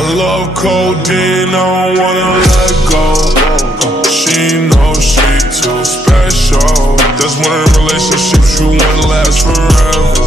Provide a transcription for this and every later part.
love codeine, I don't wanna let go. She knows she too special. That's one of the relationships you want to last forever.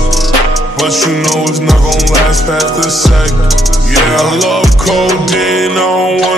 But you know it's not gonna last past the second. Yeah, I love codeine, I don't wanna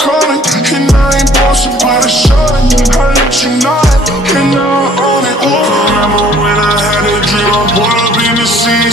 calling, can't no impossible butterflies, shine your light, can you not, can you all and all when I had a drip on my been the scene,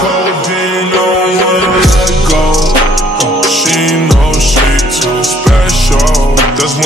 told her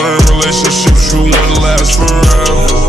the relationships you want to last forever.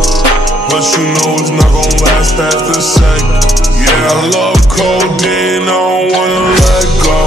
But you know it's not gonna last past the second. Yeah, I love codeine, I don't wanna let go.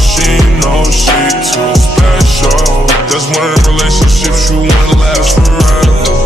She knows she too special. That's the relationships you want to last forever.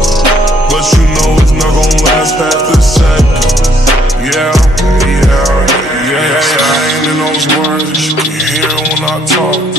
But you know it's not gonna last past the second. Yeah, yeah, yeah, yeah. I ain't in those words, you can hear when I talk.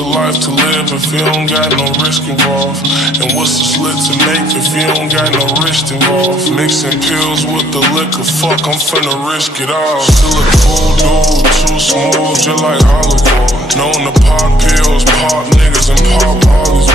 A life to live if you don't got no risk involved? And what's a slit to make if you don't got no risk involved? Mixing pills with the liquor, fuck, I'm finna risk it all. Still a cool dude, too smooth, just like Hollywood. Known to pop pills, pop niggas, and pop Hollies,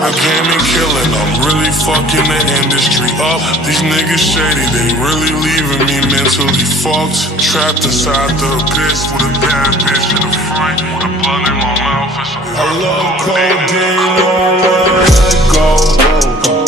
ghost rider, get me killing. I'm really fucking the industry up. These niggas shady, they really leaving me mentally fucked. Trapped inside the abyss with a bad bitch in the front, with a blunt in my mouth. I love codeine, oh, I don't wanna let go.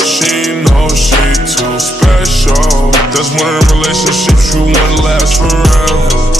She knows she too special. That's one of the relationships you want to last forever.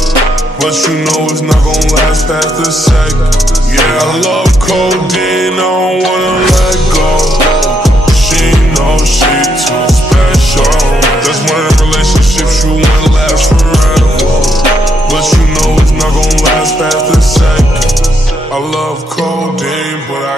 But you know it's not gonna last past the second. Yeah, I love codeine, I don't wanna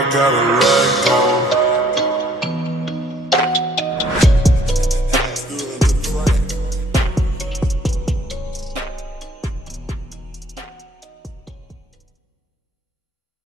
I love codeine, but